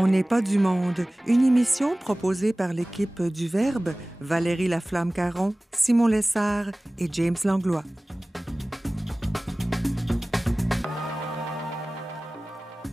On n'est pas du monde, une émission proposée par l'équipe du Verbe, Valérie Laflamme-Caron, Simon Lessard et James Langlois.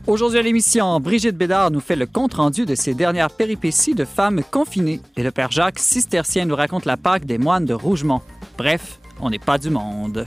Aujourd'hui à l'émission, Brigitte Bédard nous fait le compte-rendu de ses dernières péripéties de femmes confinées et le père Jacques Cistercien nous raconte la Pâque des moines de Rougemont. Bref, on n'est pas du monde.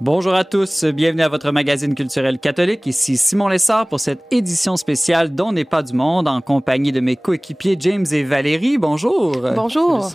Bonjour à tous, bienvenue à votre magazine culturel catholique. Ici Simon Lessard pour cette édition spéciale dont n'est pas du monde en compagnie de mes coéquipiers James et Valérie. Bonjour. Bonjour.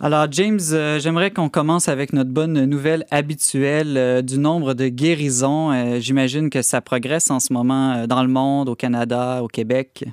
Alors James, euh, j'aimerais qu'on commence avec notre bonne nouvelle habituelle euh, du nombre de guérisons. Euh, J'imagine que ça progresse en ce moment euh, dans le monde, au Canada, au Québec.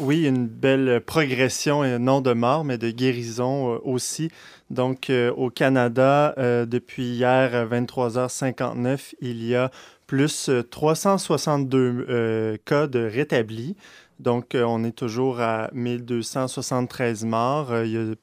Oui, une belle progression, non de mort, mais de guérison euh, aussi. Donc, euh, au Canada, euh, depuis hier, à 23h59, il y a plus euh, 362 euh, cas de rétablis. Donc, on est toujours à 1273 morts. Il y a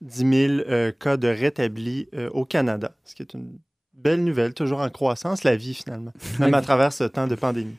10 000 euh, cas de rétablis au Canada, ce qui est une belle nouvelle, toujours en croissance, la vie finalement, même à travers ce temps de pandémie.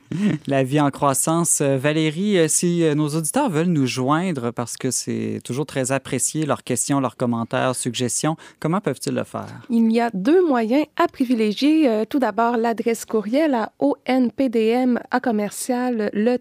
La vie en croissance. Euh, Valérie, euh, si euh, nos auditeurs veulent nous joindre, parce que c'est toujours très apprécié, leurs questions, leurs commentaires, suggestions, comment peuvent-ils le faire? Il y a deux moyens à privilégier. Tout d'abord, l'adresse courriel à onpdm à commercial le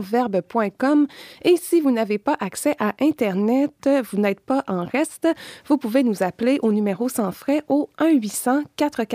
verbe.com. Et si vous n'avez pas accès à Internet, vous n'êtes pas en reste, vous pouvez nous appeler au numéro sans frais au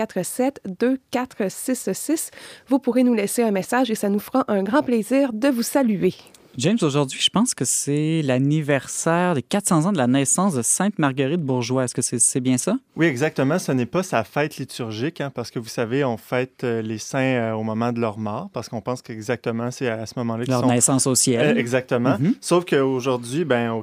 1-800-447-2466. Vous pourrez nous laisser un message et ça nous fera un grand plaisir de vous saluer. James, aujourd'hui, je pense que c'est l'anniversaire des 400 ans de la naissance de Sainte Marguerite Bourgeois. Est-ce que c'est bien ça? Oui, exactement. Ce n'est pas sa fête liturgique, hein, parce que vous savez, on fête euh, les saints euh, au moment de leur mort, parce qu'on pense qu'exactement c'est à ce moment-là qu'ils Leur sont... naissance au ciel. Euh, exactement. Mhm. Sauf qu'aujourd'hui, ben, au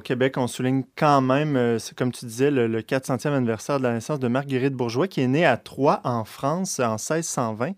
Québec, on souligne quand même, euh, comme tu disais, le, le 400e anniversaire de la naissance de Marguerite Bourgeois, qui est née à Troyes, en France, en 1620.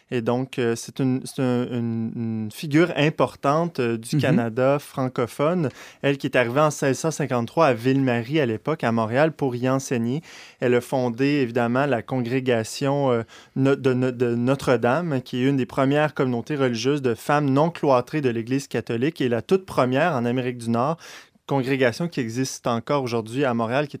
Et donc, euh, c'est une, un- figure importante euh, du Mhm. Canada francophone. Elle qui est arrivée en 1653 à Ville-Marie, à l'époque, à Montréal, pour y enseigner. Elle a fondé, évidemment, la congrégation euh, de Notre-Dame, qui est une des premières communautés religieuses de femmes non cloîtrées de l'Église catholique et la toute première en Amérique du Nord. Congrégation qui existe encore aujourd'hui à Montréal, qui est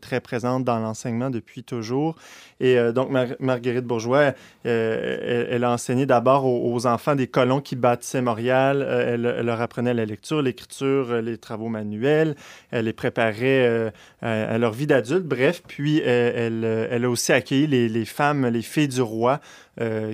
très présente dans l'enseignement depuis toujours. Et euh, donc, Mar- Marguerite Bourgeois, euh, elle, a enseigné d'abord aux, enfants des colons qui bâtissaient Montréal. Euh, elle, leur apprenait la lecture, l'écriture, les travaux manuels. Elle les préparait à, leur vie d'adulte. Bref, puis elle, a aussi accueilli les, femmes, les filles du roi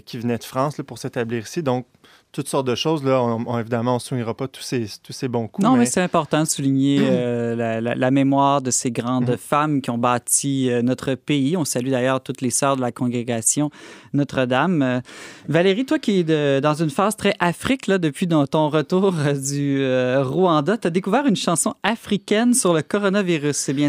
qui venaient de France pour s'établir ici. Donc, toutes sortes de choses. Là, on, on- évidemment, on ne soulignera pas tous ces, tous ces bons coups. Non, mais, mais- c'est important de souligner euh, la, la- la mémoire de ces grandes Mhm. femmes qui ont bâti euh, notre pays. On salue d'ailleurs toutes les sœurs de la congrégation Notre-Dame. Euh, Valérie, toi qui es de- dans une phase très Afrique là, depuis dans ton retour du euh, Rwanda, tu as découvert une chanson africaine sur le coronavirus, c'est bien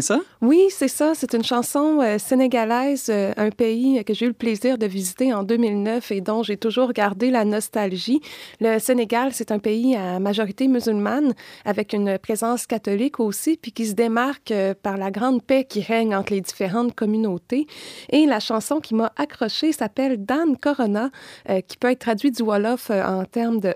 ça? Oui, c'est ça. C'est une chanson euh, sénégalaise, euh, un pays que j'ai eu le plaisir de visiter en 2009 et dont j'ai toujours gardé la nostalgie. Le Sénégal, c'est un pays à majorité musulmane, avec une présence catholique aussi, puis qui se démarque euh, par la grande paix qui règne entre les différentes communautés. Et la chanson qui m'a accrochée s'appelle Dan Corona, euh, qui peut être traduite du Wolof euh, en termes de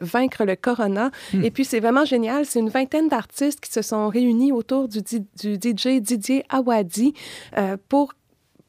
vaincre le Corona. Et puis, c'est vraiment génial. C'est une vingtaine d'artistes qui se sont réunis autour du, DJ Didier Awadi euh, pour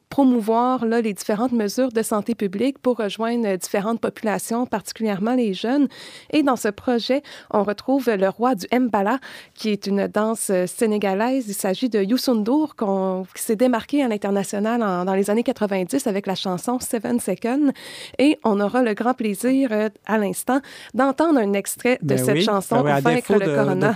promouvoir là, les différentes mesures de santé publique pour rejoindre euh, différentes populations, particulièrement les jeunes. Et dans ce projet, on retrouve le roi du Mbala, qui est une danse euh, sénégalaise. Il s'agit de Youssou N'Dour, qu'on- qui s'est démarqué à l'international dans les années 90 avec la chanson Seven Seconds. Et on aura le grand plaisir, euh, à l'instant, d'entendre un extrait de Ben cette oui. chanson, Ben oui, à défaut le de, Corona. de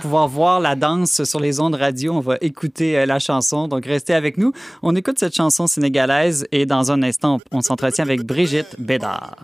pouvoir voir la danse sur les ondes radio, on va écouter la chanson. Donc, restez avec nous. On écoute cette chanson sénégalaise et dans un instant, on s'entretient avec Brigitte Bédard.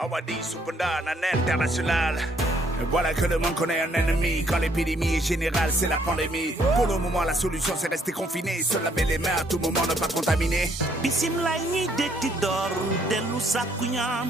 Awadi Supunda, un international. Voilà que le monde connaît un ennemi. Quand l'épidémie est générale, c'est la pandémie. Pour le moment, la solution, c'est rester confiné. Se laver les mains à tout moment, ne pas contaminer. bisimilaay ñiy detti door dellu sàkku ñaan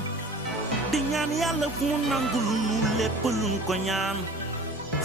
di ñaan yàlla mu nangul nu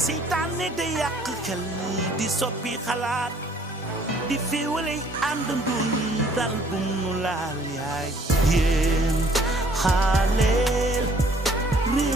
seytaane de yàq xel di soppi xalaat di féewale àndandun dal bum nu laal yaay yéen xaaleel ni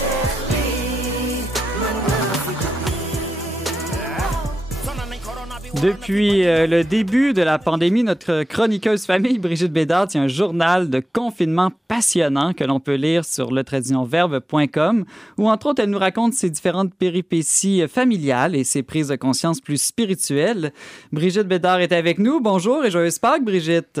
Depuis euh, le début de la pandémie, notre chroniqueuse famille Brigitte Bédard tient un journal de confinement passionnant que l'on peut lire sur le verbe.com où entre autres elle nous raconte ses différentes péripéties familiales et ses prises de conscience plus spirituelles. Brigitte Bédard est avec nous. Bonjour et joyeuse Pâques, Brigitte.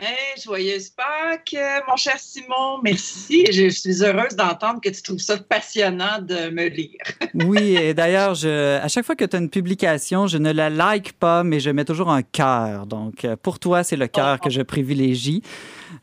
Hey, joyeuse Pâques, mon cher Simon, merci. Je suis heureuse d'entendre que tu trouves ça passionnant de me lire. oui, et d'ailleurs, je, à chaque fois que tu as une publication, je ne la like pas, mais je mets toujours un cœur. Donc, euh, pour toi, c'est le cœur que je privilégie.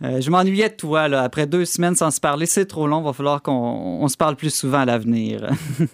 Euh, je m'ennuyais de toi, là. Après deux semaines sans se parler, c'est trop long. Il va falloir qu'on on se parle plus souvent à l'avenir.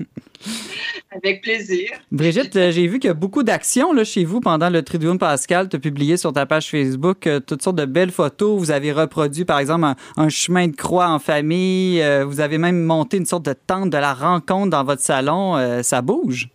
Avec plaisir. Brigitte, euh, j'ai vu qu'il y a beaucoup d'actions chez vous pendant le Triduum Pascal. Tu as publié sur ta page Facebook euh, toutes sortes de belles photos. Vous avez reproduit, par exemple, un, un chemin de croix en famille. Euh, vous avez même monté une sorte de tente de la rencontre dans votre salon. Ça bouge?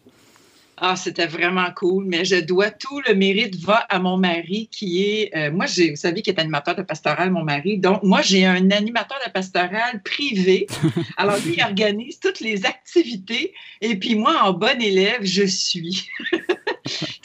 Ah, c'était vraiment cool, mais je dois tout le mérite va à mon mari qui est, euh, moi, j'ai, vous savez, qui est animateur de pastoral, mon mari. Donc, moi, j'ai un animateur de pastoral privé. Alors, lui, il organise toutes les activités et puis moi, en bonne élève, je suis.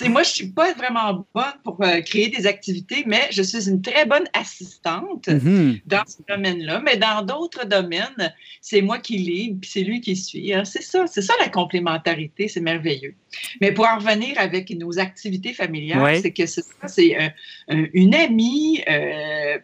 moi, je suis pas vraiment bonne pour euh, créer des activités, mais je suis une très bonne assistante Mhm. dans ce domaine-là. Mais dans d'autres domaines, c'est moi qui lis, puis c'est lui qui suit. hein. C'est ça, c'est ça la complémentarité, c'est merveilleux. Mais pour en revenir avec nos activités familiales, Ouais. c'est que c'est ça, c'est un- un- une amie euh,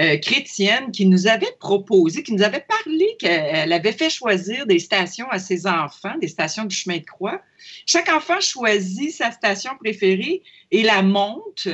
euh, chrétienne qui nous avait proposé, qui nous avait parlé qu'elle avait fait choisir des stations à ses enfants, des stations du chemin de croix. Chaque enfant choisit sa station préférée et la monte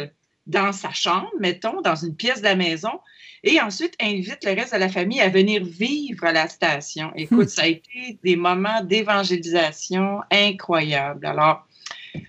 dans sa chambre, mettons, dans une pièce de la maison, et ensuite invite le reste de la famille à venir vivre à la station. Écoute, ça a été des moments d'évangélisation incroyables. Alors,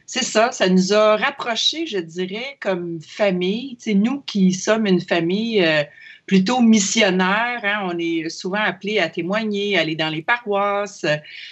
c'est ça, ça nous a rapprochés, je dirais, comme famille. Sais, nous qui sommes une famille euh, plutôt missionnaire, hein, on est souvent appelés à témoigner, à aller dans les paroisses,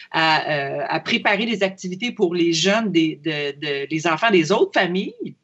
à, euh, préparer des activités pour les jeunes, les enfants des autres familles.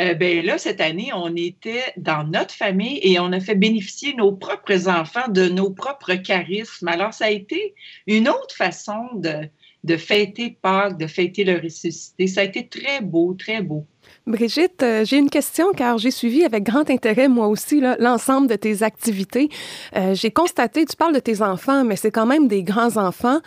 Euh, ben là, cette année, on était dans notre famille et on a fait bénéficier nos propres enfants de nos propres charismes. Alors, ça a été une autre façon de, de fêter Pâques, de fêter le ressuscité. Ça a été très beau, très beau. Brigitte, euh, j'ai une question car j'ai suivi avec grand intérêt, moi aussi, l'ensemble de tes activités. Euh, j'ai constaté, tu parles de tes enfants, mais c'est quand même des grands-enfants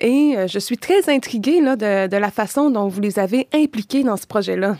et euh, je suis très intriguée là, de, de la façon dont vous les avez impliqués dans ce projet-là.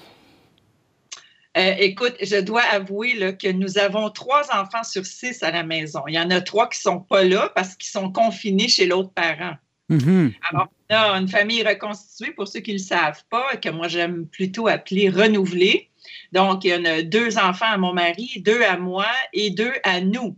Euh, écoute, je dois avouer là, que nous avons trois enfants sur six à la maison. Il y en a trois qui sont pas là parce qu'ils sont confinés chez l'autre parent. Mhm. Alors, on a une famille reconstituée, pour ceux qui ne le savent pas, que moi j'aime plutôt appeler renouvelée. Donc, il y en a deux enfants à mon mari, deux à moi et deux à nous.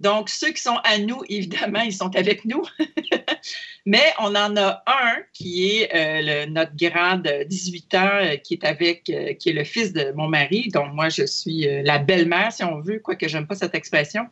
Donc, ceux qui sont à nous, évidemment, ils sont avec nous. Mais on en a un qui est euh, notre grand de 18 ans, euh, qui est avec, euh, qui est le fils de mon mari, dont moi je suis la belle-mère, si on veut, quoique j'aime pas cette expression.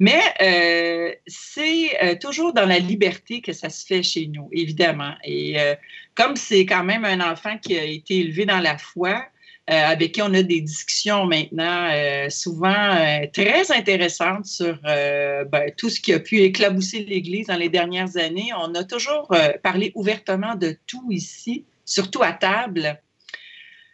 Mais euh, c'est euh, toujours dans la liberté que ça se fait chez nous, évidemment. Et euh, comme c'est quand même un enfant qui a été élevé dans la foi, euh, avec qui on a des discussions maintenant euh, souvent euh, très intéressantes sur ben, tout ce qui a pu éclabousser l'Église dans les dernières années. On a toujours parlé ouvertement de tout ici, surtout à table.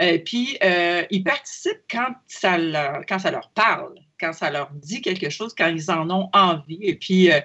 Euh, puis, euh, ils participent quand ça, leur, quand ça leur parle, quand ça leur dit quelque chose, quand ils en ont envie. Et puis, euh,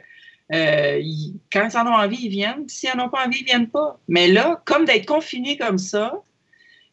euh, ils- quand ils en ont envie, ils viennent. S'ils n'en ont pas envie, ils viennent pas. Mais là, comme d'être confinés comme ça,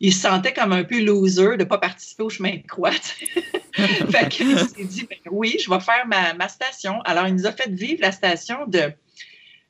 ils se sentaient comme un peu loser de ne pas participer au chemin de croix. fait qu'il s'est dit, ben oui, je vais faire ma, ma station. Alors, il nous a fait vivre la station de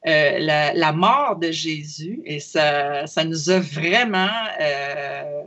euh, la, la mort de Jésus et ça, ça nous a vraiment, euh,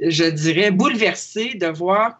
je dirais, bouleversés de voir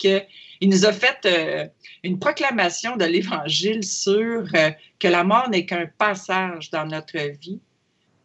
qu'il nous a fait euh, une proclamation de l'Évangile sur euh, que la mort n'est qu'un passage dans notre vie,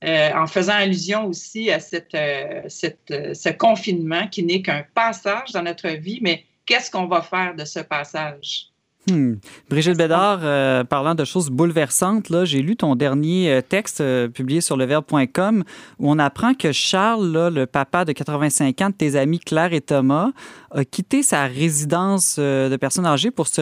euh, en faisant allusion aussi à ce confinement qui n'est qu'un passage dans notre vie, mais qu'est-ce qu'on va faire de ce passage? Hmm. Brigitte Bédard, euh, parlant de choses bouleversantes, là, j'ai lu ton dernier euh, texte euh, publié sur leverbe.com où on apprend que Charles, là, le papa de 85 ans de tes amis Claire et Thomas, a quitté sa résidence de personnes âgées pour se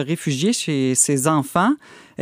réfugier chez ses enfants.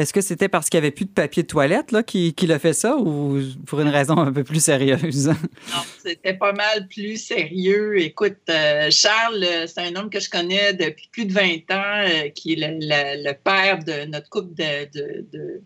Est-ce que c'était parce qu'il n'y avait plus de papier de toilette là, qu'il a fait ça ou pour une raison un peu plus sérieuse? non, c'était pas mal plus sérieux. Écoute, euh, Charles, euh, c'est un homme que je connais depuis plus de 20 ans, euh, qui est le, père de notre couple de,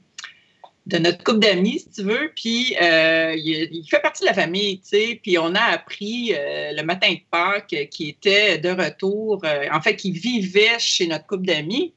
de, notre couple d'amis, si tu veux. Puis il, fait partie de la famille, tu sais. Puis on a appris le matin de Pâques qu'il était de retour, en fait, qu'il vivait chez notre couple d'amis.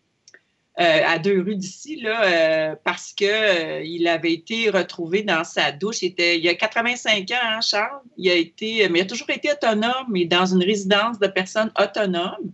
Euh, à deux rues d'ici, là, euh, parce qu'il euh, avait été retrouvé dans sa douche. Il, était, il a 85 ans, hein, Charles. Il a été, mais il a toujours été autonome, mais dans une résidence de personnes autonomes.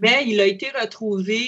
Mais il a été retrouvé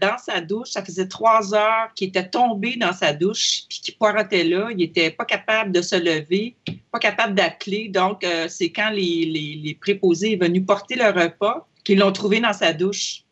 dans sa douche. Ça faisait trois heures qu'il était tombé dans sa douche, puis qu'il poirotait là. Il n'était pas capable de se lever, pas capable d'appeler. Donc, c'est quand les, les, les préposés sont venus porter le repas qu'ils l'ont trouvé dans sa douche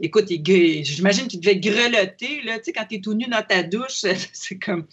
écoute, j'imagine qu'il devait grelotter, là, tu sais, quand tu es tout nu dans ta douche, c'est comme...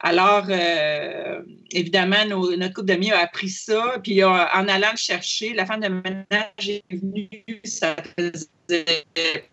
Alors, euh, évidemment, notre couple d'amis a appris ça, puis en allant le chercher, la femme de ménage est venue, ça faisait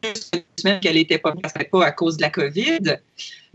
plus semaine qu'elle n'était pas, pas à cause de la COVID.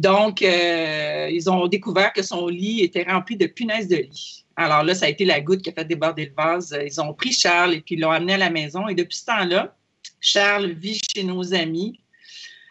Donc, euh, ils ont découvert que son lit était rempli de punaises de lit. Alors là, ça a été la goutte qui a fait déborder le vase. Ils ont pris Charles et puis l'ont amené à la maison. Et depuis ce temps-là, Charles vit chez nos amis.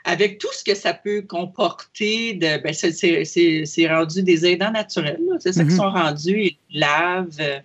Avec tout ce que ça peut comporter de ben, c'est rendu des aidants naturels c'est ça qu'ils mhm. sont rendus ils lavent.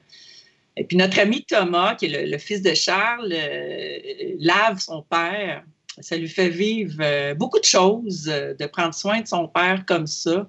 Et puis notre ami Thomas qui est le, fils de Charles euh, lave son père. Ça lui fait vivre euh, beaucoup de choses euh, de prendre soin de son père comme ça.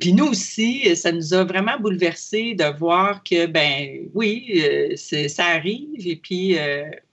Puis nous aussi, ça nous a vraiment bouleversés de voir que, ben oui, ça arrive. Et puis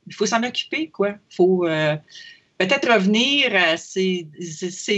il faut s'en occuper, quoi. Il faut euh, peut-être revenir à ces,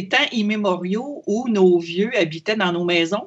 temps immémoriaux où nos vieux habitaient dans nos maisons.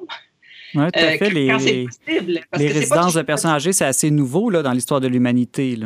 Oui, tout à euh, fait. les, possible, les résidences de personnes âgées, c'est assez nouveau là, dans l'histoire de l'humanité.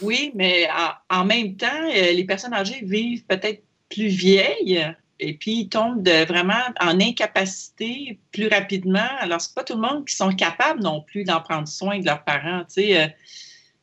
Oui, mais en, même temps, euh, les personnes âgées vivent peut-être plus vieilles et puis ils tombent de, vraiment en incapacité plus rapidement. Alors, c'est pas tout le monde qui sont capables non plus d'en prendre soin de leurs parents. Tu sais,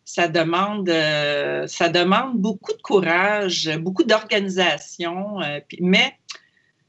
ça demande, euh, ça demande beaucoup de courage, beaucoup d'organisation, euh, mais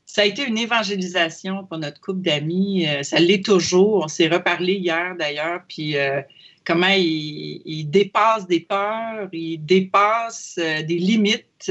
ça a été une évangélisation pour notre couple d'amis. Euh, ça l'est toujours. On s'est reparlé hier d'ailleurs, puis comment il, il, dépasse des peurs, il dépasse des limites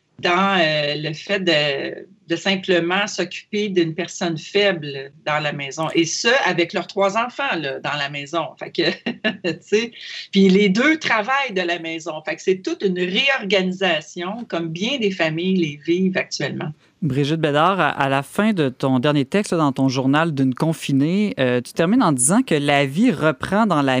dans le fait de simplement s'occuper d'une personne faible dans la maison. Et ce, avec leurs trois enfants là, dans la maison. Fait que, puis les deux travaillent de la maison. Fait c'est toute une réorganisation, comme bien des familles les vivent actuellement. Brigitte Bédard, à la fin de ton dernier texte dans ton journal d'une confinée, euh, tu termines en disant que la vie reprend dans la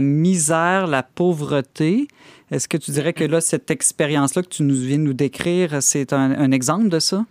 misère, la pauvreté. Est-ce que tu dirais que là, cette expérience-là que tu nous viens de nous décrire, c'est un exemple de ça?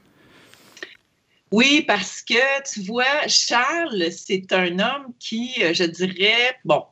Oui, parce que tu vois, Charles, c'est un homme qui, euh, je dirais, bon,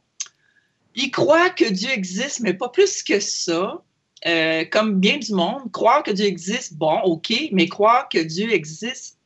il croit que Dieu existe, mais pas plus que ça. Euh, comme bien du monde, croire que Dieu existe, bon, OK, mais croire que Dieu existe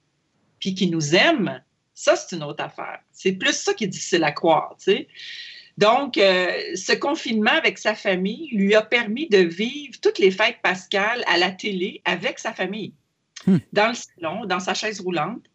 puis qu'il nous aime, ça, c'est une autre affaire. C'est plus ça qui est difficile à croire, tu sais. Donc, euh, ce confinement avec sa famille lui a permis de vivre toutes les fêtes pascales à la télé avec sa famille. Hmm. dans le salon, dans sa chaise roulante.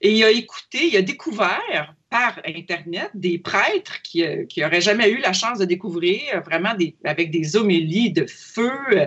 Et il a écouté, il a découvert par Internet des prêtres qui n'auraient euh, jamais eu la chance de découvrir, vraiment des, avec des homélies de feu, euh,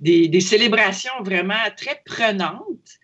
des, célébrations vraiment très prenantes.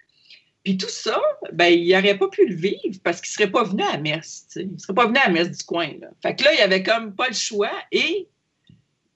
Puis tout ça, ben, il n'aurait pas pu le vivre parce qu'il ne serait pas venu à la messe. Il ne serait pas venu à messe du coin. Fait que là, il avait comme pas le choix et,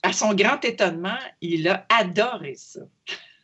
à son grand étonnement, il a adoré ça.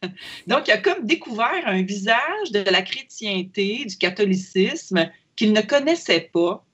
Donc, il a comme découvert un visage de la chrétienté, du catholicisme qu'il ne connaissait pas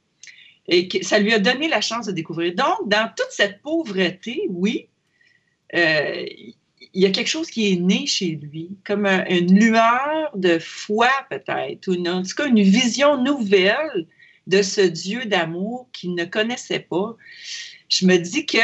et ça lui a donné la chance de découvrir. Donc, dans toute cette pauvreté, oui, euh, il y a quelque chose qui est né chez lui, comme une lueur de foi peut-être, ou en tout cas une vision nouvelle de ce Dieu d'amour qu'il ne connaissait pas. Je me dis que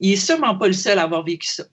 il est sûrement pas le seul à avoir vécu ça.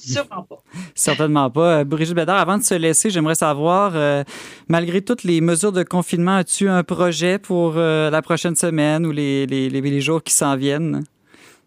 Sûrement pas. Certainement pas. Euh, Brigitte Bédard, avant de se laisser, j'aimerais savoir, euh, malgré toutes les mesures de confinement, as-tu un projet pour euh, la prochaine semaine ou les, les, les, les jours qui s'en viennent?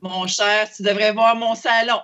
Mon cher, tu devrais voir mon salon.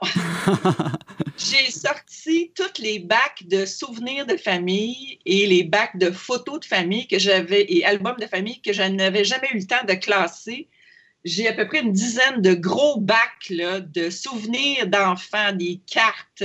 J'ai sorti toutes les bacs de souvenirs de famille et les bacs de photos de famille que j'avais et albums de famille que je n'avais jamais eu le temps de classer. J'ai à peu près une dizaine de gros bacs là, de souvenirs d'enfants, des cartes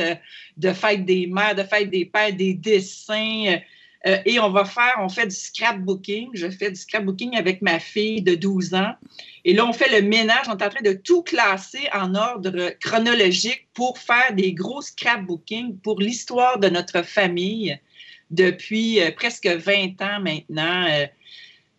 de fêtes des mères, de fêtes des pères, des dessins. Euh, et on va faire, on fait du scrapbooking. Je fais du scrapbooking avec ma fille de 12 ans. Et là, on fait le ménage. On est en train de tout classer en ordre chronologique pour faire des gros scrapbooking pour l'histoire de notre famille depuis euh, presque 20 ans maintenant. Euh,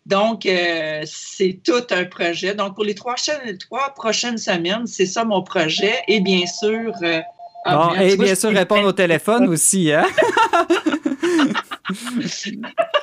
donc, euh, c'est tout un projet. Donc, pour les trois, trois prochaines semaines, c'est ça mon projet. Et bien sûr... Euh, ah, Bon, bien, et bien sûr, répondre au téléphone aussi, hein?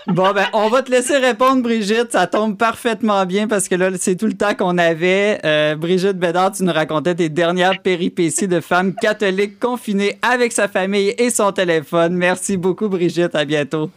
bon, ben, on va te laisser répondre, Brigitte. Ça tombe parfaitement bien parce que là, c'est tout le temps qu'on avait. Euh, Brigitte Bédard, tu nous racontais tes dernières péripéties de femme catholique confinée avec sa famille et son téléphone. Merci beaucoup, Brigitte. À bientôt.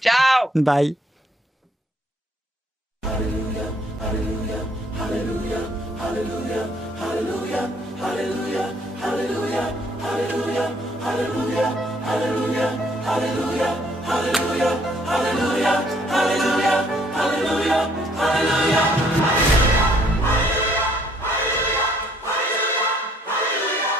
Ciao! Bye. Thank you.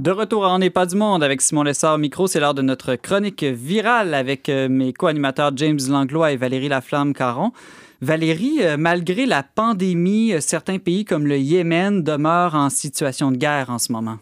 De retour à On n'est pas du monde avec Simon Lessard au micro, c'est l'heure de notre chronique virale avec euh, mes co-animateurs James Langlois et Valérie Laflamme-Caron. Valérie, euh, malgré la pandémie, euh, certains pays comme le Yémen demeurent en situation de guerre en ce moment.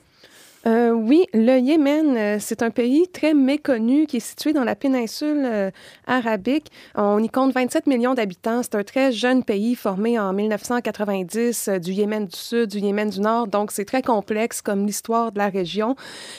Euh, oui, le Yémen, euh, c'est un pays très méconnu qui est situé dans la péninsule euh, arabique. On y compte 27 millions d'habitants. C'est un très jeune pays formé en 1990 euh, du Yémen du Sud, du Yémen du Nord. Donc, c'est très complexe comme l'histoire de la région.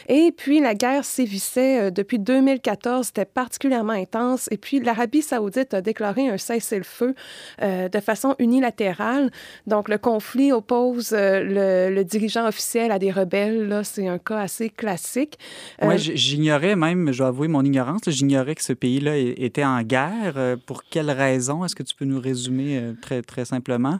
Et puis, la guerre sévissait depuis 2014. C'était particulièrement intense. Et puis, l'Arabie saoudite a déclaré un cessez-le-feu de façon unilatérale. Donc, le conflit oppose le, dirigeant officiel à des rebelles. Là, c'est cas assez classique. Euh, Ouais, j- j'ignorais même, je dois avouer mon ignorance, j'ignorais que ce pays-là était en guerre. Euh, Pour quelles raisons? Est-ce que tu peux nous résumer euh, très, très simplement?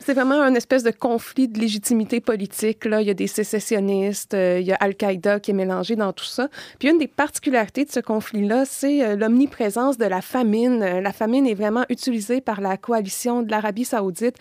C'est vraiment un espèce de conflit de légitimité politique. Là. Il y a des sécessionnistes, il y a Al-Qaïda qui est mélangé dans tout ça. Puis une des particularités de ce conflit-là, c'est l'omniprésence de la famine. La famine est vraiment utilisée par la coalition de l'Arabie saoudite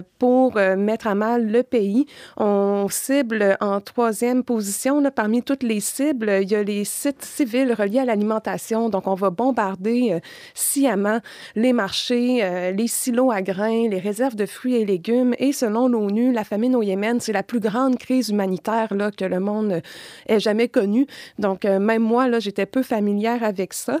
pour mettre à mal le pays. On cible en troisième position, là, parmi toutes les cibles, il y a les sites civils reliés à l'alimentation. Donc, on va bombarder euh, sciemment les marchés, euh, les silos à grains, les réserves de fruits et légumes. Et selon l'ONU, la famine au Yémen, c'est la plus grande crise humanitaire là, que le monde euh, ait jamais connue. Donc, euh, même moi, là, j'étais peu familière avec ça.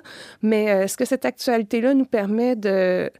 Mais euh, ce que cette actualité-là nous permet de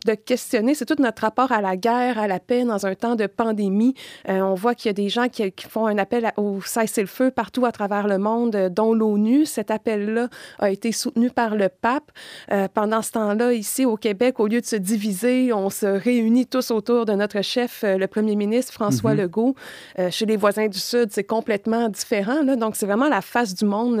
de questionner, c'est tout notre rapport à la guerre, à la paix dans un temps de pandémie. Euh, on voit qu'il y a des gens qui, qui font un appel au cessez-le-feu partout à travers le monde, euh, dont l'ONU. Cet appel-là a été soutenu par le pape. Euh, pendant ce temps-là, ici au Québec, au lieu de se diviser, on se réunit tous autour de notre chef, le premier ministre François Mhm. Legault. Euh, chez les voisins du Sud, c'est complètement différent. Là. Donc, c'est vraiment la face du monde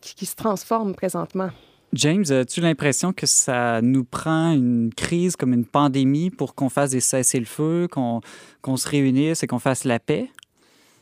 qui, qui se transforme présentement. James, as-tu l'impression que ça nous prend une crise comme une pandémie pour qu'on fasse des cessez-le-feu, qu'on se réunisse et qu'on fasse la paix?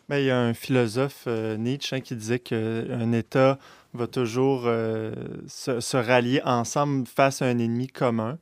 Ben, il y a un philosophe, euh, Nietzsche, hein, qui disait qu'un État va toujours euh, se, se rallier ensemble face à un ennemi commun,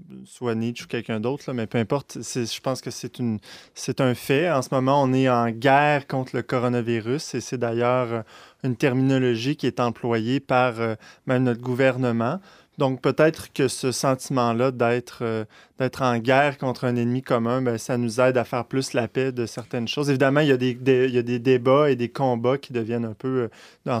soit Nietzsche ou quelqu'un d'autre, mais peu importe, je pense que c'est une- c'est un fait. En ce moment, on est en guerre contre le coronavirus et c'est d'ailleurs euh, une terminologie qui est employée par euh, même notre gouvernement. Donc peut-être que ce sentiment-là d'être euh, d'être en guerre contre un ennemi commun, ben, ça nous aide à faire plus la paix de certaines choses. Évidemment, il y a des, débats et des combats qui deviennent un peu euh, en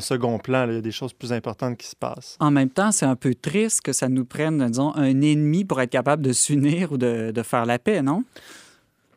second plan. Il y a des choses plus importantes qui se passent. En même temps, c'est un peu triste que ça nous prenne, disons, un ennemi pour être capable de s'unir ou de faire la paix, non?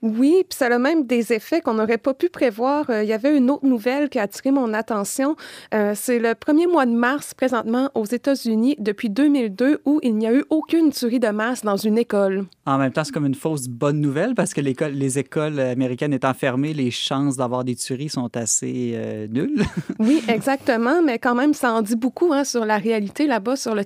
Oui, puis ça a même des effets qu'on n'aurait pas pu prévoir. Euh, Il y avait une autre nouvelle qui a attiré mon attention. Euh, c'est le premier mois de mars, présentement, aux États-Unis, depuis 2002, où il n'y a eu aucune tuerie de masse dans une école. En même temps, c'est comme une fausse bonne nouvelle parce que les écoles américaines étant fermées, les chances d'avoir des tueries sont assez euh, nulles. Oui, exactement, mais quand même, ça en dit beaucoup hein, sur la réalité là-bas, sur le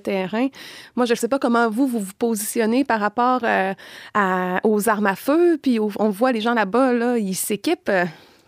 terrain. Moi, je ne sais pas comment vous, vous vous positionnez par rapport euh, à- aux armes à feu, puis au- on voit les gens là-bas, là, ils s'équipent.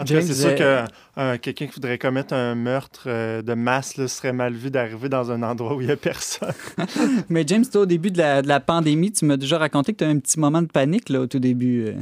En tout cas, James, c'est sûr que euh, quelqu'un qui voudrait commettre un meurtre euh, de masse là, serait mal vu d'arriver dans un endroit où il n'y a personne. Mais James, toi, au début de la, de la pandémie, tu m'as déjà raconté que tu as un petit moment de panique là, au tout début. euh.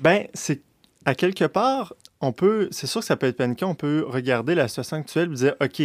Ben, c'est à quelque part, on peut, c'est sûr que ça peut être paniquant, on peut regarder la situation actuelle et dire, OK,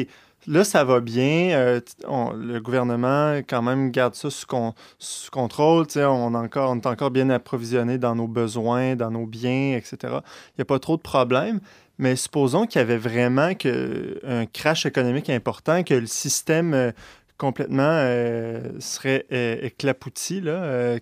là, ça va bien, euh, le gouvernement, quand même, garde ça sous, con- sous contrôle, on, encore, on est encore bien approvisionné dans nos besoins, dans nos biens, etc. Il n'y a pas trop de problèmes. Mais supposons qu'il y avait vraiment que, un crash économique important, que le système euh, complètement euh, serait euh, éclapouti.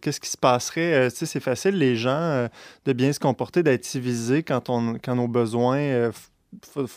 Qu'est-ce qui se passerait? C'est facile, les gens, de bien se comporter, d'être civilisés quand, on, quand nos besoins euh,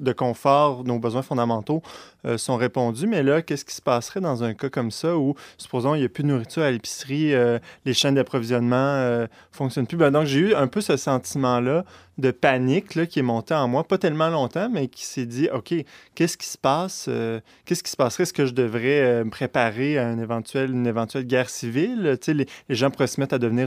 de confort, nos besoins fondamentaux euh, sont répondus. Mais là, qu'est-ce qui se passerait dans un cas comme ça où, supposons, il n'y a plus de nourriture à l'épicerie, euh, les chaînes d'approvisionnement ne fonctionnent plus? Ben, donc, j'ai eu un peu ce sentiment-là de panique là, qui est monté en moi, pas tellement longtemps, mais qui s'est dit, OK, qu'est-ce qui se passe? euh, qu'est-ce qui se passerait? Est-ce que je devrais euh, me préparer à un éventuel, une éventuelle guerre civile? Tu sais, les, les gens pourraient se mettre à devenir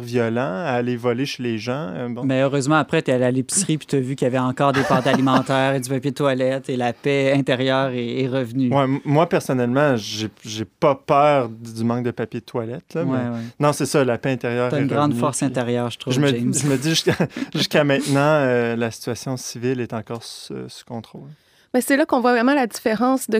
violents, à aller voler chez les gens. euh, bon. Mais heureusement, après, tu es allé à l'épicerie puis tu as vu qu'il y avait encore des pâtes alimentaires et du papier de toilette et la paix intérieure est, est revenue. Ouais, moi, personnellement, j'ai j'ai pas peur du manque de papier de toilette. Là, mais- Ouais, ouais. Non, c'est ça, la paix intérieure. Est une grande revenue, force puis- intérieure, je trouve, Je me, James. je me dis jusqu'à jusqu'à maintenant, euh, la situation civile est encore sous, sous contrôle? Mais c'est là qu'on voit vraiment la différence de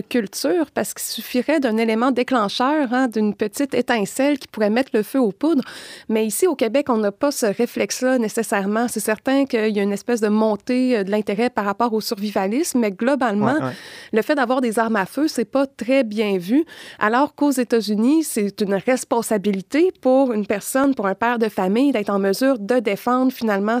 culture, parce qu'il suffirait d'un élément déclencheur, hein, d'une petite étincelle qui pourrait mettre le feu aux poudres. Mais ici, au Québec, on n'a pas ce réflexe-là nécessairement. C'est certain qu'il y a une espèce de montée euh, de l'intérêt par rapport au survivalisme, mais globalement, Ouais, ouais. le fait d'avoir des armes à feu, c'est pas très bien vu. Alors qu'aux États-Unis, c'est une responsabilité pour une personne, pour un père de famille, d'être en mesure de défendre finalement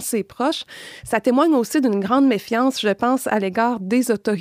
ses proches. Ça témoigne aussi d'une grande méfiance, je pense, à l'égard des autorités.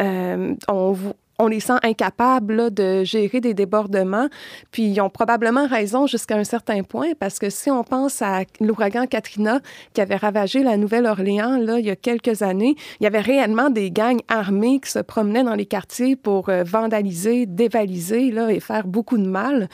Euh, on on les sent incapables de gérer des débordements. Puis ils ont probablement raison jusqu'à un certain point, parce que si on pense à l'ouragan Katrina qui avait ravagé la Nouvelle-Orléans il y a quelques années, il y avait réellement des gangs armés qui se promenaient dans les quartiers pour euh, vandaliser, dévaliser là, et faire beaucoup de mal.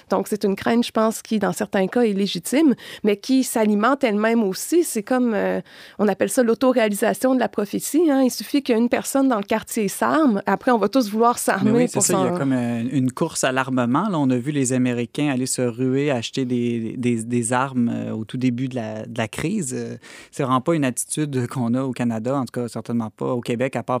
Donc c'est une crainte, je pense, qui dans certains cas est légitime, mais qui s'alimente elle-même aussi. C'est comme, euh, on appelle ça l'autoréalisation de la prophétie. hein. Il suffit qu'une personne dans le quartier s'arme, après on va tous vouloir s'armer oui, c'est pour ça. Il y a comme euh, une course à l'armement. Là, on a vu les Américains aller se ruer, acheter des, des, des armes euh, au tout début de la, de la crise. C'est vraiment pas une attitude qu'on a au Canada, en tout cas certainement pas au Québec, à part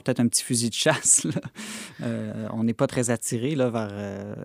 peut-être un petit fusil de chasse. là. Euh, on n'est pas très attiré là, vers.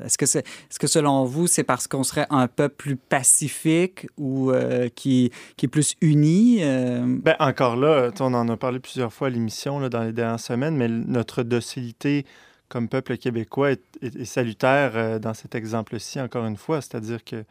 Est-ce que, c'est, est-ce que selon vous, c'est parce qu'on serait un peuple plus pacifique ou euh, qui, qui est plus uni? euh, Ben, encore là, on en a parlé plusieurs fois à l'émission là, dans les dernières semaines, mais notre docilité comme peuple québécois est, salutaire euh, dans cet exemple-ci, encore une fois. C'est-à-dire que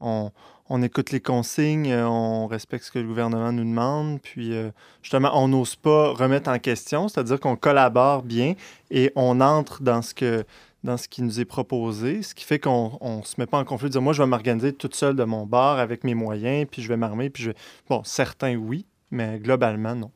on, on écoute les consignes, euh, on respecte ce que le gouvernement nous demande, puis euh, justement, on n'ose pas remettre en question, c'est-à-dire qu'on collabore bien et on entre dans ce que dans ce qui nous est proposé, ce qui fait qu'on ne se met pas en conflit de dire moi je vais m'organiser toute seule de mon bar avec mes moyens, puis je vais m'armer, puis je vais... Bon, certains oui, mais globalement non.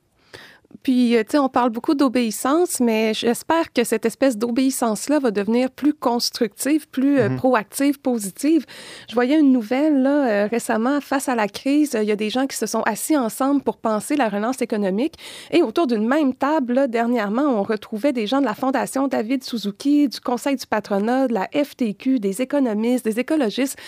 Puis, euh, tu sais, on parle beaucoup d'obéissance, mais j'espère que cette espèce d'obéissance-là va devenir plus constructive, plus euh, Mhm. proactive, positive. Je voyais une nouvelle là, euh, récemment, face à la crise, il y a des gens qui se sont assis ensemble pour penser la relance économique. Et autour d'une même table, là, dernièrement, on retrouvait des gens de la Fondation David Suzuki, du Conseil du patronat, de la FTQ, des économistes, des écologistes,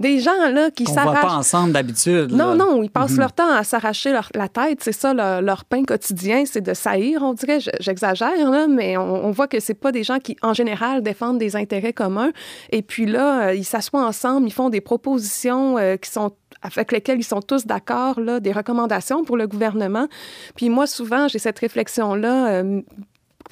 des gens là qui qu'on voit s'arrachent. pas ensemble d'habitude. Non, non, ils passent Mhm. leur temps à s'arracher la tête. C'est ça leur, leur pain quotidien. C'est de saillir, on dirait. Je- J'exagère, là, mais on, voit que c'est pas des gens qui, en général, défendent des intérêts communs. Et puis là, euh, ils s'assoient ensemble, ils font des propositions euh, qui sont avec lesquelles ils sont tous d'accord, des recommandations pour le gouvernement. Puis moi, souvent, j'ai cette réflexion-là. euh,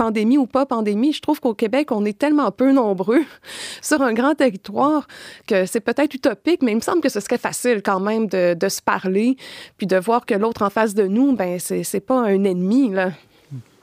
pandémie ou pas pandémie, je trouve qu'au Québec, on est tellement peu nombreux sur un grand territoire que c'est peut-être utopique, mais il me semble que ce serait facile quand même de, se parler, puis de voir que l'autre en face de nous, ben c'est pas un ennemi, là.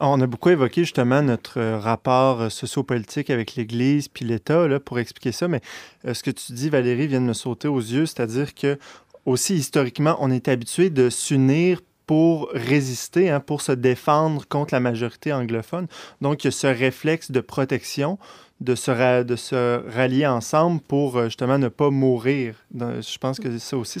On a beaucoup évoqué justement notre euh, rapport euh, sociopolitique avec l'Église puis l'État pour expliquer ça, mais euh, ce que tu dis, Valérie, vient de me sauter aux yeux, c'est-à-dire que aussi historiquement, on est habitué de s'unir pour résister, hein, pour se défendre contre la majorité anglophone. Donc, il y a ce réflexe de protection, de se, de se rallier ensemble pour euh, justement ne pas mourir. Je pense que ça aussi,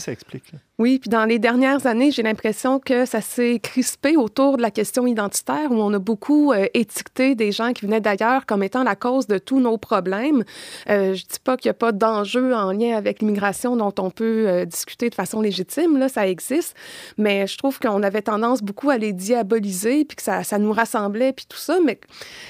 ça explique. Oui, puis dans les dernières années, j'ai l'impression que ça s'est crispé autour de la question identitaire, où on a beaucoup euh, étiqueté des gens qui venaient d'ailleurs comme étant la cause de tous nos problèmes. Euh, je dis pas qu'il n'y a pas d'enjeu en lien avec l'immigration dont on peut discuter de façon légitime, là, ça existe, mais je trouve qu'on avait tendance beaucoup à les diaboliser, puis que ça, ça nous rassemblait, puis tout ça, mais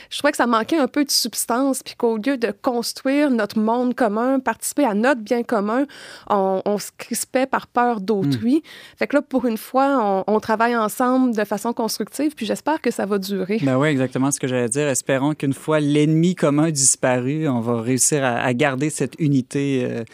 je trouvais que ça manquait un peu de substance, puis qu'au lieu de construire notre monde commun, participer à notre bien commun, on, on se crispait par peur d'autrui. Fait que là, pour une fois, on, on travaille ensemble de façon constructive, puis j'espère que ça va durer. Ben oui, exactement ce que j'allais dire. Espérons qu'une fois l'ennemi commun disparu, on va réussir à, à garder cette unité euh,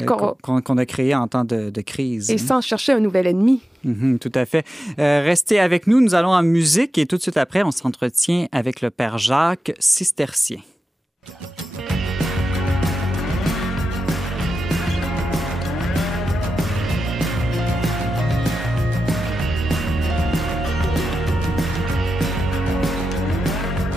euh, qu'on- a créée en temps de, de crise. Et sans chercher un nouvel ennemi. Mhm, tout à fait. Euh, restez avec nous, nous allons en musique et tout de suite après, on s'entretient avec le père Jacques Cistercien. La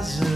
l'embrasure.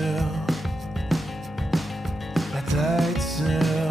La tête sur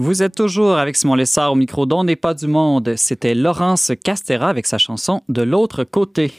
Vous êtes toujours avec Simon Lessard au micro d'On n'est pas du monde. C'était Laurence Castera avec sa chanson De l'autre côté.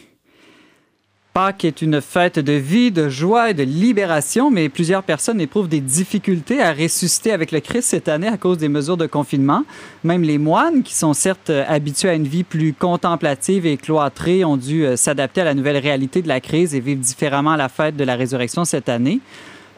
Pâques est une fête de vie, de joie et de libération, mais plusieurs personnes éprouvent des difficultés à ressusciter avec le Christ cette année à cause des mesures de confinement. Même les moines, qui sont certes habitués à une vie plus contemplative et cloîtrée, ont dû euh, s'adapter à la nouvelle réalité de la crise et vivre différemment la fête de la résurrection cette année.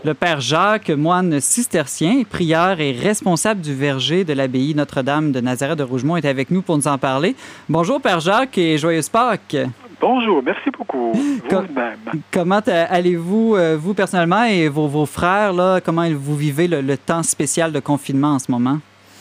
Le père Jacques, moine cistercien, prieur et responsable du verger de l'abbaye Notre-Dame de Nazareth de Rougemont, est avec nous pour nous en parler. Bonjour Père Jacques et joyeuse Pâques. Bonjour, merci beaucoup. Vous-même. Comment allez-vous, euh, vous personnellement et vos, vos frères, là, comment vous vivez le, le temps spécial de confinement en ce moment?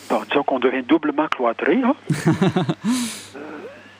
Bon, disons qu'on devient doublement cloîtré. hein. Euh,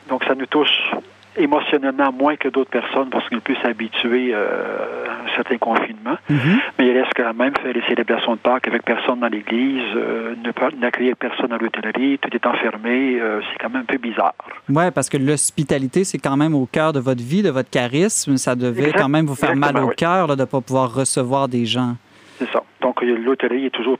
donc, ça nous touche émotionnellement moins que d'autres personnes parce est plus habitué euh, à un certain confinement. Mais il reste quand même faire les célébrations de Pâques avec personne dans l'église, euh, n'accueillir personne dans l'hôtellerie, tout est enfermé. euh, c'est quand même un peu bizarre. Oui, parce que l'hospitalité, c'est quand même au cœur de votre vie, de votre charisme. Ça devait Exact- quand même vous faire mal au oui. cœur là, de ne pas pouvoir recevoir des gens. C'est ça. Donc, l'hôtellerie est toujours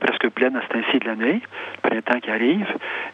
presque pleine à cet ainsi de l'année, le printemps qui arrive.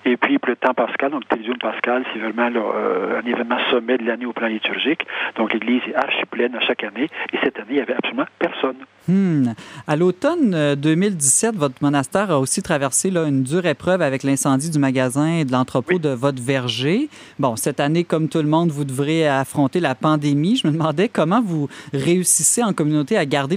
Et puis, le temps pascal, donc le Télévision pascal, c'est vraiment euh, un événement sommet de l'année au plan liturgique. Donc, l'église est archi pleine à chaque année. Et cette année, il n'y avait absolument personne. Hmm. À l'automne euh, 2017, votre monastère a aussi traversé là, une dure épreuve avec l'incendie du magasin et de l'entrepôt de votre verger. Bon, cette année, comme tout le monde, vous devrez affronter la pandémie. Je me demandais comment vous réussissez en communauté à garder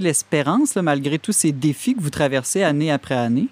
l'espérance là, malgré tous ces défis que vous traversez année après année?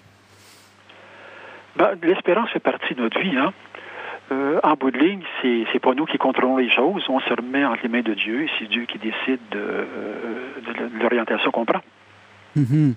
Ben, L'espérance fait partie de notre vie. Hein? Euh, en bout de ligne, c'est pas nous qui contrôlons les choses. On se remet entre les mains de Dieu. et C'est Dieu qui décide de, euh, l'orientation qu'on prend. Mhm.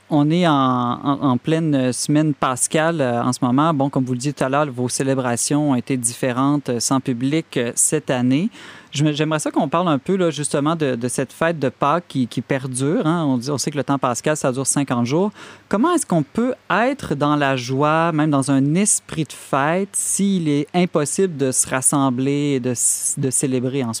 On est en, en- pleine semaine pascale euh, en ce moment. Bon, comme vous le disiez tout à l'heure, vos célébrations ont été différentes euh, sans public euh, cette année. J'aimerais ça qu'on parle un peu là, justement de, cette fête de Pâques qui, perdure. hein. On, sait que le temps pascal, ça dure 50 jours. Comment est-ce qu'on peut être dans la joie, même dans un esprit de fête, s'il est impossible de se rassembler et de, de célébrer en ce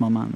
moment?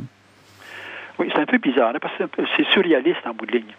Oui, c'est un peu bizarre, hein, parce que c'est surréaliste en bout de ligne.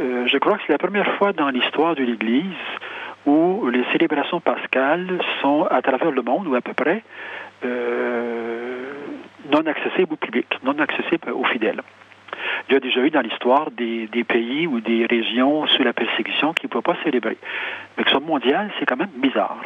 Euh, je crois que c'est la première fois dans l'histoire de l'Église où les célébrations pascales sont à travers le monde, ou à peu près, euh, non accessibles au public, non accessibles aux fidèles. Il y a déjà eu dans l'histoire des, des pays ou des régions sous la persécution qui ne pouvaient pas célébrer. Mais que ça mondial, c'est quand même bizarre.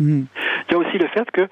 Mhm. Il y a aussi le fait que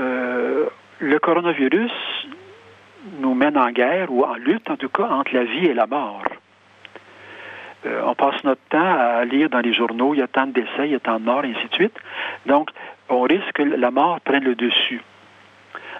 euh, le coronavirus nous mène en guerre ou en lutte, en tout cas, entre la vie et la mort. Euh, on passe notre temps à lire dans les journaux, il y a tant de décès, il y a tant de morts, et ainsi de suite. Donc, on risque que la mort prenne le dessus.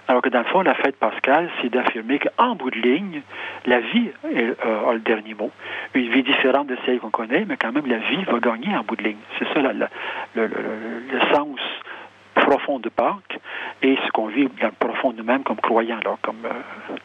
Alors que dans le fond, la fête pascale, c'est d'affirmer qu'en bout de ligne, la vie est- euh, a le dernier mot. Une vie différente de celle qu'on connaît, mais quand même, la vie va gagner en bout de ligne. C'est ça la- le- le- le sens profond de Pâques et ce qu'on vit dans le profond de nous-mêmes comme croyants. Là, comme, euh,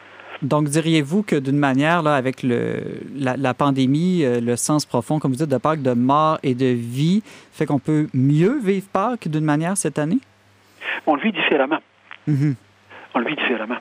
Donc, diriez-vous que d'une manière, là, avec le, la, la pandémie, euh, le sens profond, comme vous dites, de Pâques, de mort et de vie, fait qu'on peut mieux vivre Pâques d'une manière cette année? on le vit différemment. Mhm. On le vit différemment.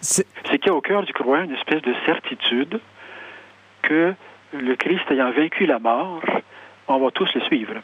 C'est qu'il y a au cœur du croyant une espèce de certitude que le Christ ayant vaincu la mort, on va tous le suivre.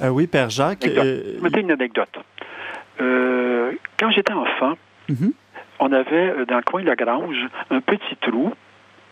Euh, oui, Père Jacques. Euh, Je vais une anecdote. Euh, quand j'étais enfant, Mhm. on avait euh, dans le coin de la grange un petit trou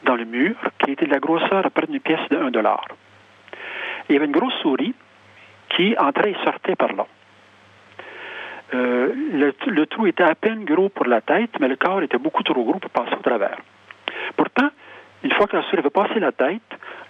dans le mur qui était de la grosseur à près d'une pièce de 1 dollar. Il y avait une grosse souris qui entrait et sortait par là. Euh, le, le trou était à peine gros pour la tête, mais le corps était beaucoup trop gros pour passer au travers. Pourtant, une fois que la souris avait passé la tête,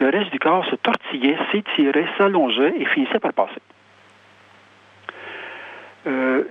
le reste du corps se tortillait, s'étirait, s'allongeait et finissait par passer. Euh,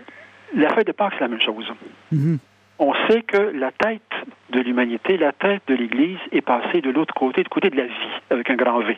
la fête de Pâques, c'est la même chose. Mhm. On sait que la tête de l'humanité, la tête de l'Église est passée de l'autre côté, du côté de la vie, avec un grand V.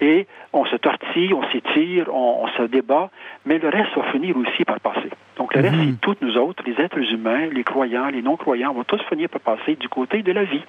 Et on se tortille, on s'étire, on, on se débat, mais le reste va finir aussi par passer. Donc le reste, Mhm. c'est toutes nous autres, les êtres humains, les croyants, les non-croyants, on va tous finir par passer du côté de la vie.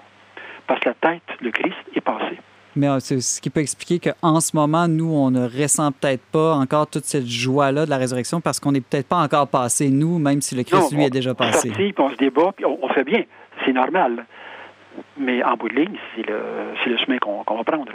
Parce que la tête, le Christ, est passée. Mais euh, c'est ce qui peut expliquer qu'en ce moment, nous, on ne ressent peut-être pas encore toute cette joie-là de la résurrection parce qu'on n'est peut-être pas encore passé, nous, même si le Christ, lui, on- est déjà On passé. sortit, puis on se débat, puis on, on fait bien. C'est normal. Mais en bout de ligne, c'est le, c'est le chemin qu'on qu'on va prendre.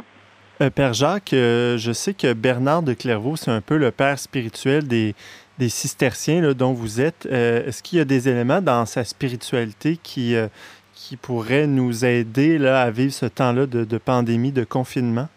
Euh, Père Jacques, euh, je sais que Bernard de Clairvaux, c'est un peu le père spirituel des, des cisterciens là, dont vous êtes. Euh, Est-ce qu'il y a des éléments dans sa spiritualité qui, euh, qui pourraient nous aider là, à vivre ce temps-là de, pandémie, de confinement?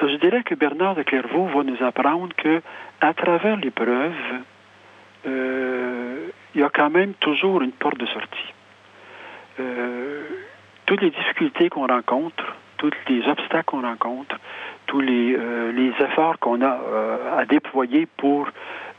Je dirais que Bernard de Clairvaux va nous apprendre que, à travers l'épreuve, euh, il y a quand même toujours une porte de sortie. Euh, toutes les difficultés qu'on rencontre, tous les obstacles qu'on rencontre, tous les, euh, efforts qu'on a à déployer pour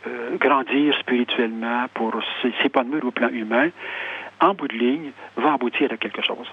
euh, grandir spirituellement, pour s'épanouir au plan humain, en bout de ligne, va aboutir à quelque chose.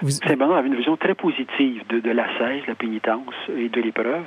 Vous- Saint Bernard avait une vision très positive de, de la cesse, la pénitence et de l'épreuve,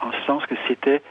en ce sens que c'était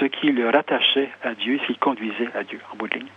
ce qui le rattachait à Dieu, ce qui le conduisait à Dieu, en bout de ligne.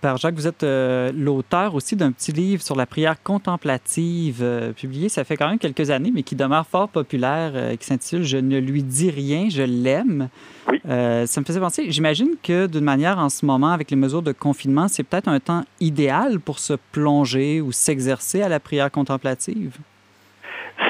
Père Jacques, vous êtes euh, l'auteur aussi d'un petit livre sur la prière contemplative, euh, publié, ça fait quand même quelques années, mais qui demeure fort populaire, euh, qui s'intitule Je ne lui dis rien, je l'aime. Oui. Euh, ça me faisait penser, j'imagine que d'une manière, en ce moment, avec les mesures de confinement, c'est peut-être un temps idéal pour se plonger ou s'exercer à la prière contemplative?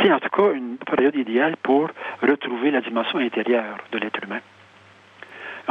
C'est en tout cas une période idéale pour retrouver la dimension intérieure de l'être humain.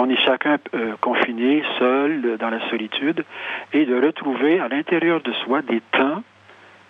On est chacun euh, confiné, seul, euh, dans la solitude, et de retrouver à l'intérieur de soi des temps,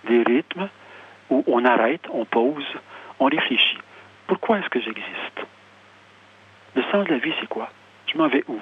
des rythmes où on arrête, on pause, on réfléchit. Pourquoi est-ce que j'existe? Le sens de la vie, c'est quoi? Je m'en vais où?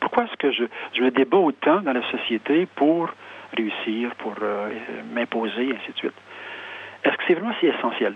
Pourquoi est-ce que je, je me débat autant dans la société pour réussir, pour euh, m'imposer, et ainsi de suite? Est-ce que c'est vraiment si essentiel?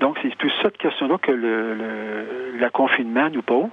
Donc, c'est toute cette question-là que le, le, le confinement nous pose.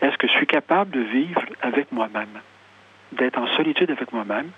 Est-ce que je suis capable de vivre avec moi-même, d'être en solitude avec moi-même,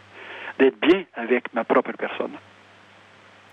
d'être bien avec ma propre personne?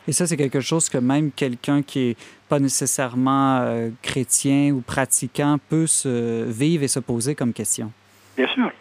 Et ça, c'est quelque chose que même quelqu'un qui est pas nécessairement euh, chrétien ou pratiquant peut se vivre et se poser comme question. Bien sûr.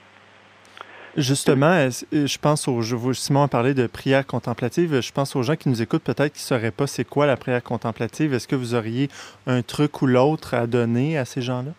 Justement, euh, je pense aux je Simon a parlé de prière contemplative. Je pense aux gens qui nous écoutent peut-être qui ne sauraient pas c'est quoi la prière contemplative. Est-ce que vous auriez un truc ou l'autre à donner à ces gens-là?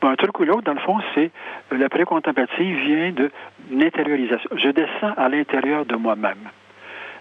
Bon, un truc ou l'autre, dans le fond, c'est euh, la prière contemplative vient de l'intériorisation. Je descends à l'intérieur de moi-même.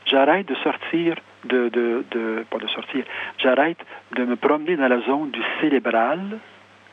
J'arrête de sortir de, de, de pas de sortir, j'arrête de me promener dans la zone du cérébral,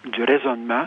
du raisonnement,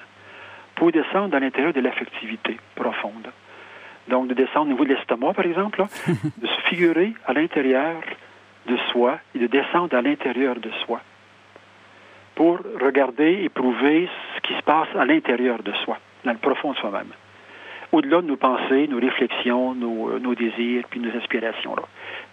pour descendre à l'intérieur de l'affectivité profonde. Donc, de descendre au niveau de l'estomac, par exemple, là, de se figurer à l'intérieur de soi et de descendre à l'intérieur de soi pour regarder, éprouver ce qui se passe à l'intérieur de soi, dans le profond de soi-même. Au-delà de nos pensées, nos réflexions, nos, euh, nos désirs, puis nos aspirations.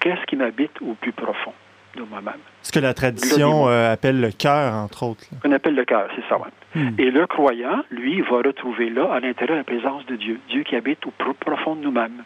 Qu'est-ce qui m'habite au plus profond? De moi-même? Ce que la tradition euh, appelle le cœur, entre autres. là. On appelle le cœur, c'est ça. ouais. Hmm. Et le croyant, lui, va retrouver là, à l'intérieur, la présence de Dieu. Dieu qui habite au plus profond de nous-mêmes.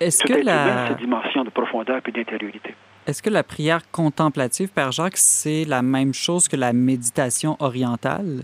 Est-ce que, la... cette dimension de profondeur et d'intériorité. Est-ce que la prière contemplative, Père Jacques, c'est la même chose que la méditation orientale?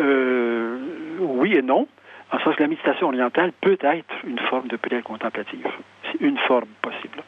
Euh, oui et non. En ce sens que la méditation orientale peut être une forme de prière contemplative. C'est une forme possible.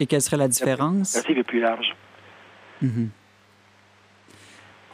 Et quelle serait la différence? La est plus large. Mhm.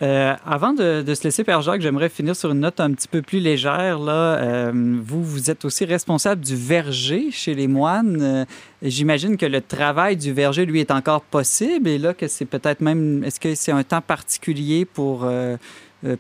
Euh, avant de, de se laisser, Père Jacques, j'aimerais finir sur une note un petit peu plus légère. Là. Euh, vous, vous êtes aussi responsable du verger chez les moines. Euh, J'imagine que le travail du verger, lui, est encore possible. Et là, que c'est peut-être même... Est-ce que c'est un temps particulier pour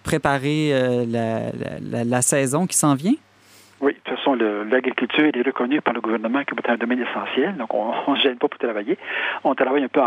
préparer la, la- la- la saison qui s'en vient? Oui, de toute façon, l'agriculture est reconnue par le gouvernement comme étant un domaine essentiel, donc on ne se gêne pas pour travailler. On travaille un peu en,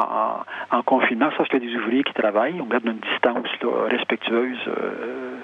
en, en confinement, ça, c'est des ouvriers qui travaillent, on garde une distance là, respectueuse euh,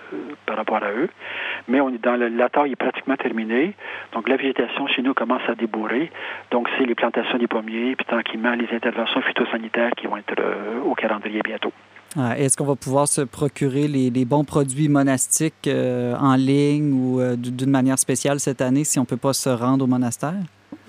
par rapport à eux, mais on est dans le- la taille est pratiquement terminée, donc la végétation chez nous commence à débourrer, donc c'est les plantations des pommiers, puis tranquillement les interventions phytosanitaires qui vont être euh, au calendrier bientôt. Ah, Est-ce qu'on va pouvoir se procurer les, les bons produits monastiques euh, en ligne ou euh, d'une manière spéciale cette année si on ne peut pas se rendre au monastère?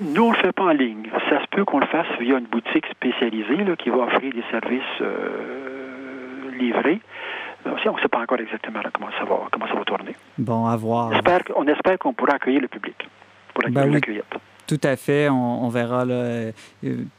Nous, on ne le fait pas en ligne. Ça se peut qu'on le fasse via une boutique spécialisée là, qui va offrir des services euh, livrés. On ne sait pas encore exactement là, comment, ça va, comment ça va tourner. Bon, à voir. On espère, que- on espère qu'on pourra accueillir le public pour accueillir Ben oui. la cueillette. Tout à fait. On, on verra là, euh,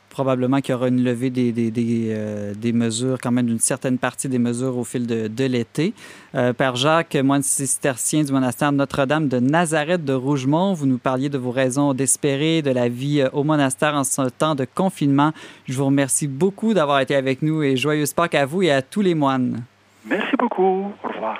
probablement qu'il y aura une levée des, des, des, euh, des mesures, quand même d'une certaine partie des mesures au fil de, de l'été. Euh, Père Jacques, moine cistercien du monastère Notre-Dame de Nazareth de Rougemont, vous nous parliez de vos raisons d'espérer, de la vie euh, au monastère en ce temps de confinement. Je vous remercie beaucoup d'avoir été avec nous et joyeuse Pâques à vous et à tous les moines. Merci beaucoup. Au revoir.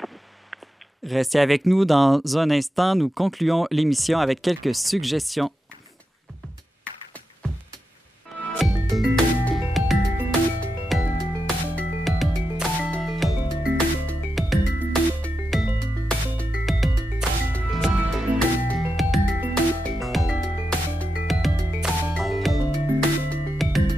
Restez avec nous dans un instant. Nous concluons l'émission avec quelques suggestions.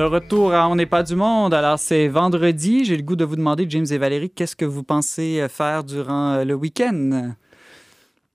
De retour à On n'est pas du monde. Alors, c'est vendredi. J'ai le goût de vous demander, James et Valérie, qu'est-ce que vous pensez faire durant euh, le week-end?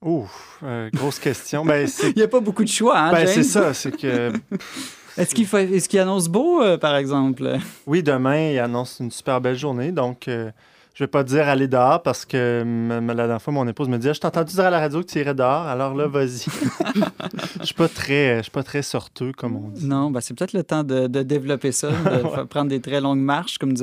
Ouh, euh, grosse question. Ben, Il n'y a pas beaucoup de choix, hein, ben, James? c'est ça, c'est que Est-ce qu'il faut... Est qu'il annonce beau, euh, par exemple? oui, demain, il annonce une super belle journée, donc euh, je vais pas dire aller dehors parce que la dernière fois, mon épouse me dit Ah, Je t'ai entendu dire à la radio que tu irais dehors, alors là, vas-y. Je suis pas très, je suis pas très sorteux, comme on dit. Non, ben, c'est peut-être le temps de, de développer ça, de prendre des très longues marches, comme nous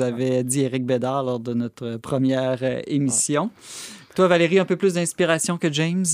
avait dit Éric Bédard lors de notre première euh, émission. Toi, Valérie, un peu plus d'inspiration que James?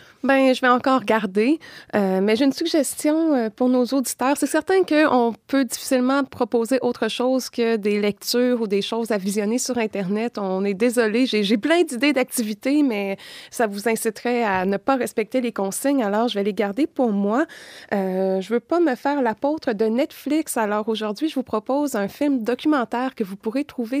Ben, je vais encore garder, euh, mais j'ai une suggestion euh, pour nos auditeurs. C'est certain qu'on peut difficilement proposer autre chose que des lectures ou des choses à visionner sur Internet. On est désolé, j'ai j'ai plein d'idées d'activités, mais ça vous inciterait à ne pas respecter les consignes, alors je vais les garder pour moi. Euh, je veux pas me faire l'apôtre de Netflix, alors aujourd'hui, je vous propose un film documentaire que vous pourrez trouver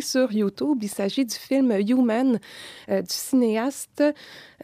sur YouTube. Il s'agit du film Human euh, du cinéaste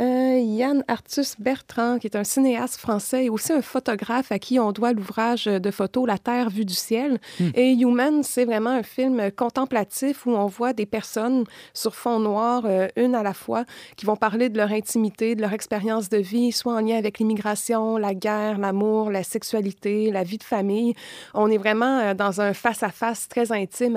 euh, Yann Arthus Bertrand, qui est un cinéaste français et aussi un photographe à qui on doit l'ouvrage de photo La Terre vue du ciel. Et Human, c'est vraiment un film contemplatif où on voit des personnes sur fond noir, euh, une à la fois, qui vont parler de leur intimité, de leur expérience de vie, soit en lien avec l'immigration, la guerre, l'amour, la sexualité, la vie de famille. On est vraiment euh, dans un face-à-face très intime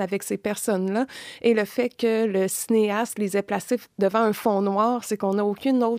avec ces personnes-là. Et le fait que le cinéaste les ait placés devant un fond noir, c'est qu'on n'a aucune autre,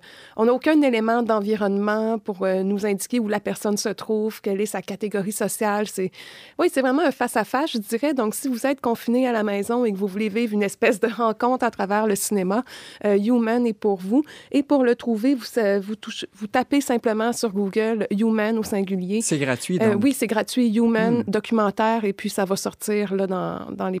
on n'a aucun élément d'environnement pour euh, nous indiquer où la personne se trouve, quelle est sa catégorie sociale. C'est, oui, c'est vraiment un face-à-face, je dirais. Donc, si vous êtes confiné à la maison et que vous voulez vivre une espèce de rencontre à travers le cinéma, euh, Human est pour vous. Et pour le trouver, vous, euh, vous, touchez- vous tapez simplement sur Google Human au singulier. C'est gratuit, Euh, oui, c'est gratuit, Human, Hmm. documentaire, et puis ça va sortir là, dans, dans les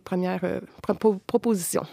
premières euh, propo- propositions.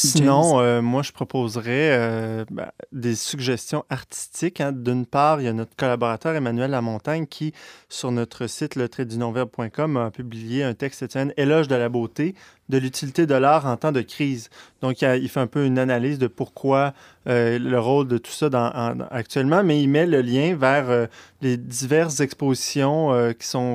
Sinon, euh, moi, je proposerais euh, ben, des suggestions artistiques. hein. D'une part, il y a notre collaborateur Emmanuel Lamontagne qui, sur notre site lettraitdunonverbe.com, a publié un texte semaine, Éloge de la beauté, de l'utilité de l'art en temps de crise. Donc, il, fait un peu une analyse de pourquoi euh, le rôle de tout ça dans- en- actuellement, mais il met le lien vers euh, les diverses expositions euh, qui sont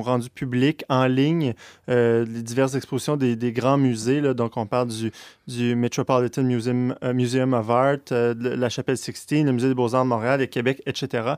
rendues publiques en ligne, les diverses expositions des, des grands musées. Donc, on parle du, du Metropolitan Museum, Museum of Art, de la Chapelle Sixtine, le Musée des Beaux-Arts de Montréal et Québec, etc.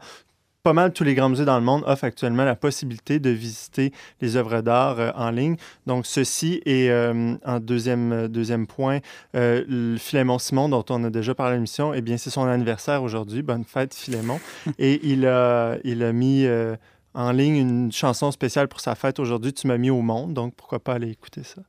Pas mal tous les grands musées dans le monde offrent actuellement la possibilité de visiter les œuvres d'art euh, en ligne. Donc, ceci est, euh, en deuxième, euh, deuxième point, euh, le Philémon Simon, dont on a déjà parlé à l'émission, eh bien, c'est son anniversaire aujourd'hui. Bonne fête, Philémon. et il a, il a mis euh, en ligne une chanson spéciale pour sa fête aujourd'hui. Tu m'as mis au monde, donc pourquoi pas aller écouter ça?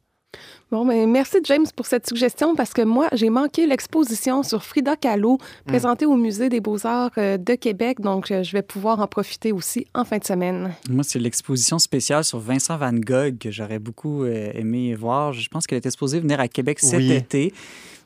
Bon, ben, merci James pour cette suggestion parce que moi, j'ai manqué l'exposition sur Frida Kahlo présentée au Musée des Beaux-Arts euh, de Québec. Donc, euh, je vais pouvoir en profiter aussi en fin de semaine. Moi, c'est l'exposition spéciale sur Vincent Van Gogh que j'aurais beaucoup euh, aimé voir. Je pense qu'elle était supposée venir à Québec cet Oui. été.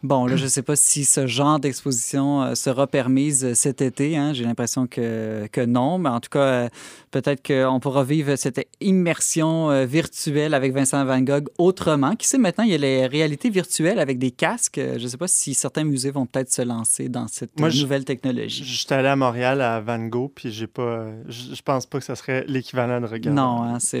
Bon, là, je ne sais pas si ce genre d'exposition sera permise cet été. hein. J'ai l'impression que, que non, mais en tout cas, peut-être qu'on pourra vivre cette immersion virtuelle avec Vincent Van Gogh autrement. Qui sait, maintenant, il y a les réalités virtuelles avec des casques. Euh, Je ne sais pas si certains musées vont peut-être se lancer dans cette Moi, je- nouvelle technologie. J'étais allé à Montréal à Van Gogh, puis j'ai pas, je je pense pas que ça serait l'équivalent de regarder. Non, hein, c'est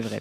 vrai.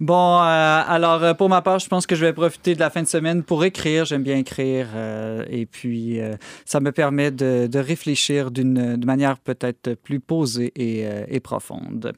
Bon, euh, alors euh, pour ma part, je pense que je vais profiter de la fin de semaine pour écrire. J'aime bien écrire. Euh, et puis, euh, ça me permet de, de réfléchir d'une manière peut-être plus posée et, et profonde.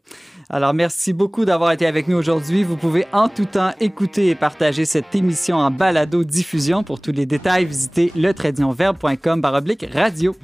Alors, merci beaucoup d'avoir été avec nous aujourd'hui. Vous pouvez en tout temps écouter et partager cette en balado-diffusion. Pour tous les détails, visitez letradionverbe.com baroblique radio.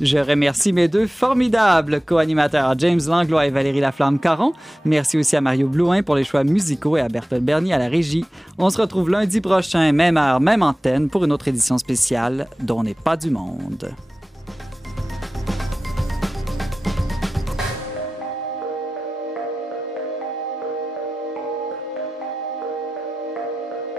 Je remercie mes deux formidables co-animateurs, James Langlois et Valérie Laflamme-Caron. Merci aussi à Mario Blouin pour les choix musicaux et à Berthold Bernier à la régie. On se retrouve lundi prochain, même heure, même antenne, pour une autre édition spéciale dont n'est pas du monde.